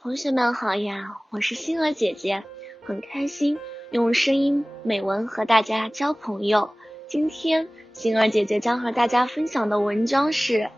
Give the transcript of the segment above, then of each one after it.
同学们好呀，我是星儿姐姐，很开心用声音美文和大家交朋友。今天星儿姐姐将和大家分享的文章是：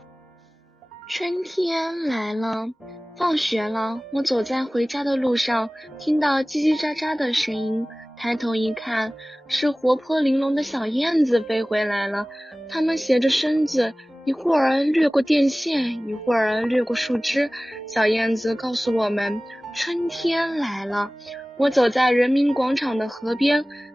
春天来了，放学了，我走在回家的路上，听到叽叽喳喳的声音，抬头一看，是活泼玲珑的小燕子飞回来了，它们斜着身子。一会儿掠过电线，一会儿掠过树枝，小燕子告诉我们春天来了。我走在人民广场的河边，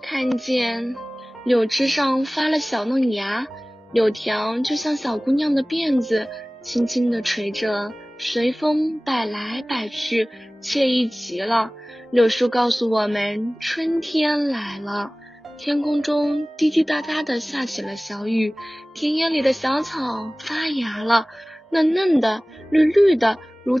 看见柳枝上发了小嫩芽，柳条就像小姑娘的辫子，轻轻地垂着，随风摆来摆去，惬意极了。柳树告诉我们春天来了。天空中滴滴答答的下起了小雨，田野里的小草发芽了，嫩嫩的，绿绿的，如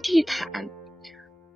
地毯。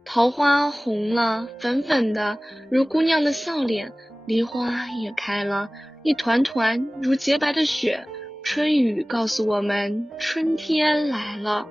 桃花红了，粉粉的，如姑娘的笑脸。梨花也开了，一团团，如洁白的雪。春雨告诉我们，春天来了，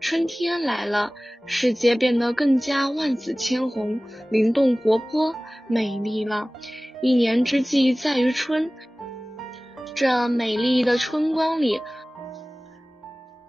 春天来了，世界变得更加万紫千红，灵动活泼，美丽了。一年之计在于春，这美丽的春光里，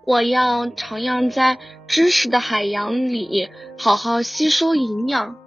我要徜徉在知识的海洋里，好好吸收营养。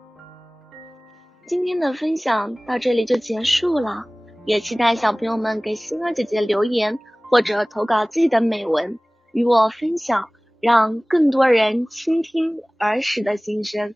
今天的分享到这里就结束了，也期待小朋友们给星儿姐姐留言或者投稿自己的美文与我分享，让更多人倾听儿时的心声。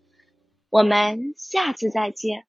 我们下次再见。